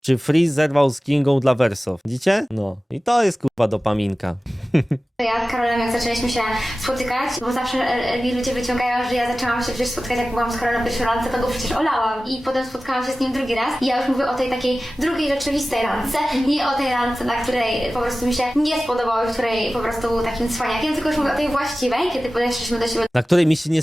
czy Freeze zerwał z Kingą dla Wersow. Widzicie? No. I to jest kurwa dopaminka. Ja z Karolem, jak zaczęliśmy się spotykać, bo zawsze e, e, ludzie wyciągają, że ja zaczęłam się przecież spotykać, jak byłam z Karolem pierwszy randce, to go przecież olałam. I potem spotkałam się z nim drugi raz. I ja już mówię o tej takiej drugiej rzeczywistej randce, nie o tej randce, na której po prostu mi się nie spodobało, w której po prostu był takim cwaniakiem, tylko już mówię o tej właściwej, kiedy podeszliśmy do siebie Na której mi się nie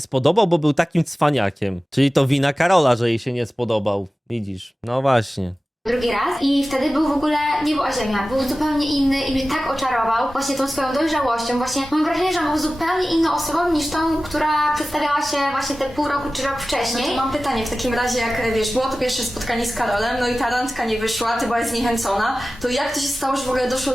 spodobał, bo był takim cwaniakiem. Czyli to wina Karola, że jej się nie spodobał. Widzisz? No właśnie. Drugi raz i wtedy był w ogóle, nie była ziemia, był zupełnie inny i mnie tak oczarował właśnie tą swoją dojrzałością, właśnie mam wrażenie, że on był zupełnie inną osobą niż tą, która przedstawiała się właśnie te pół roku czy rok wcześniej. to mam pytanie, w takim razie jak e, wiesz, było to pierwsze spotkanie z Karolem, no i ta randka nie wyszła, ty byłaś zniechęcona, to jak to się stało, że w ogóle doszło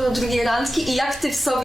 do drugiej randki i jak ty w sobie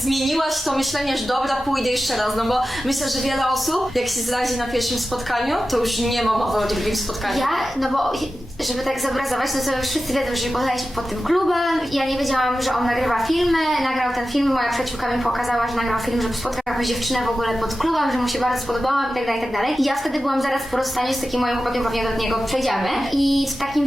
zmieniłaś to myślenie, że dobra, pójdę jeszcze raz, no bo myślę, że wiele osób, jak się zradzi na pierwszym spotkaniu, to już nie ma mowy o drugim spotkaniu. Ja, no bo żeby tak zobrazować, no to już wszyscy wiedzą, że poznaliśmy pod tym klubem. Ja nie wiedziałam, że on nagrywa filmy, nagrał ten film, moja przyjaciółka mi pokazała, że nagrał film, że spotkał jakąś dziewczynę w ogóle pod klubem, że mu się bardzo spodobałam i tak dalej, i tak dalej. I ja wtedy byłam zaraz po rozstaniu z takim moim chłopakiem, pewnie do niego przejdziemy. I w takim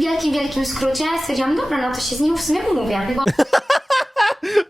wielkim, wielkim skrócie stwierdziłam, dobra, no to się z nim w sumie umówię. Bo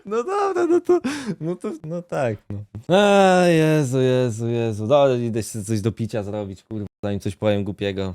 No dobra, no to, no to, no tak, no. A, Jezu, Jezu, Jezu. Dobra, idę się coś do picia zrobić, kurwa, zanim coś powiem głupiego.